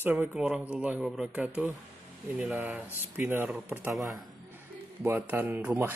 Assalamualaikum warahmatullahi wabarakatuh. Inilah spinner pertama Buatan rumah.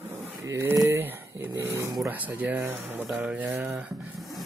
Oke Ini murah saja Modalnya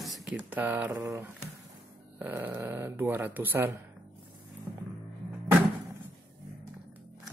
Sekitar uh, 200an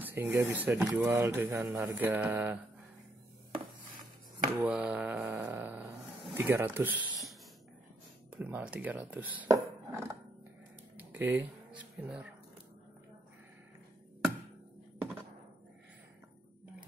Sehingga bisa dijual dengan harga 2 300 minimal 300 oke spinner.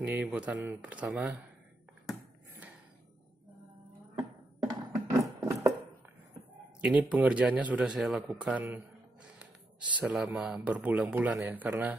Ini buatan pertama. Ini pengerjaannya sudah saya lakukan selama berbulan-bulan ya karena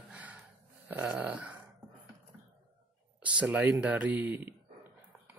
uh, selain dari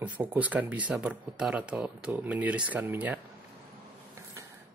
memfokuskan bisa berputar atau untuk meniriskan minyak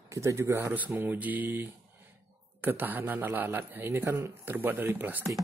kita juga harus menguji ketahanan alat-alatnya. Ini kan terbuat dari plastik.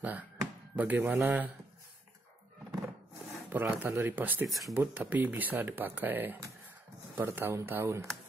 Nah, bagaimana peralatan dari plastik tersebut tapi bisa dipakai bertahun-tahun.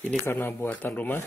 Ini karena buatan rumah.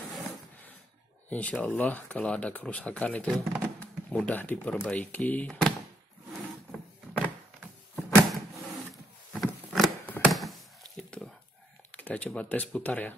Insya Allah kalau ada kerusakan itu mudah diperbaiki kita coba tes putar ya